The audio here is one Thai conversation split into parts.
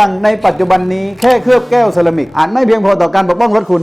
อย่างในปัจจุบันนี้แค่เคลือบแก้วเซรามิกอาจไม่เพียงพอต่อการปกป้องรถคุณ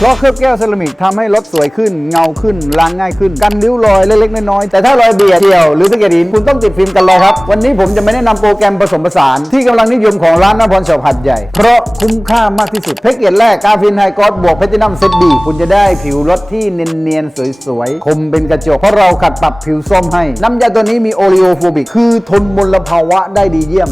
เพราะเคลือบแก้วเซรามิกทำให้รถสวยขึ้น เงาขึ้นล้างง่ายขึ้น กันริ้วรอยเล็กๆน้อยๆแต่ถ้ารอยเบียดเฉียวหรือสะเก็ดหินคุณต้องติดฟิล์มกันรอยครับ วันนี้ผมจะไม่แนะนำโปรแกรมผสมผสาน ที่กำลังนิยมของร้านนพรช็อปหัดใหญ่ เพราะคุ้มค่ามากที่สุด แพ็กเกจแรกกาฟินไฮกอสบวกเพชรนัมเซตดีคุณจะได้ผิวรถที่เนียนๆสวยๆคมเป็นกระจกเพราะเราขัดปรับผิวส้มให้ น้ำยาตัวนี้มีโอริโอโฟบิกคือทนมลภาวะได้ดีเยี่ยม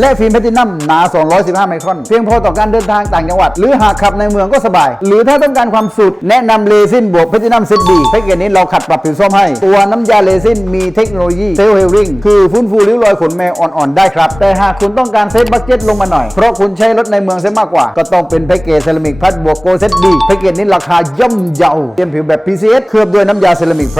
และฟิล์มเพชรนัมหนา 215 ไมครอน เพียงพอต่อการเดินทางต่างจังหวัด หรือหากขับในเมืองก็สบาย หรือถ้าต้องการความสุด แนะนำเลซินบวกเพชรนัมเซตดีแพ็กเกจนี้เราขัดปรับผิวส้มให้ ตัวน้ำยาเลซินมีเทคโนโลยีเซลล์เฮลลิ่งคือฟื้นฟูริ้วรอยขนแมวอ่อนๆได้ครับ แต่หากคุณต้องการเซฟบัคเก็ตลงมาหน่อย เพราะคุณใช้รถในเมืองเสียมากกว่า ก็ต้องเป็นแพ็กเกจเซรามิกพลัสบวกโกเซตดีแพ็กเกจนี้ราคาย่อมเยาเตรียมผิวแบบ PCS เคลือบด้วยน้ำยาเซรามิกพ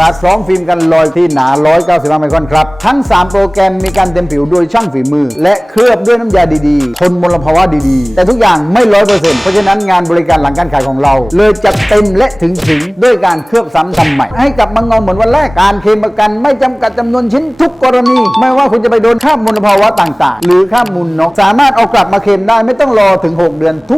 ลัสพร้อมฟิล์มกันรอยที่หนา 195ไมครอนครับทั้ง 3 โปรแกรมมีการเต็มผิวโดยช่างฝีมือ และเคลือบด้วยน้ำยาดีๆทนมลภาวะดีๆ แต่ทุกอย่างไม่ร้อยเปอร์เซ็นต์เพราะฉะนั้นงานบริการหลังการขายของเรา เลยจัดเต็มและถึงถึงด้วยการเคลือบซ้ำทำใหม่ ให้กลับมางอเหมือนวันแรกการเคลมประกัน ไม่จำกัดจำนวนชิ้นทุกกรณี ไม่ว่าคุณจะไปโดนค่ามลภาวะต่างๆ หรือค่ามูลนก สามารถเอากลับมาเคลมได้ไม่ต้องรอถึง 6 เดือนทุ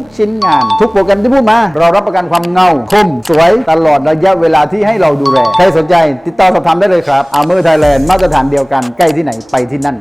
กชิ้นงาน ทุกโปรแกรมที่พูดมาเรารับประกันความเงาคมสวยตลอดระยะเวลาที่ให้เราดูแลใครสนใจ ติดต่อสอบถามได้เลยครับอาเมอร์ไทยแลนด์มาตรฐานเดียวกันใกล้ที่ไหนไปที่นั่น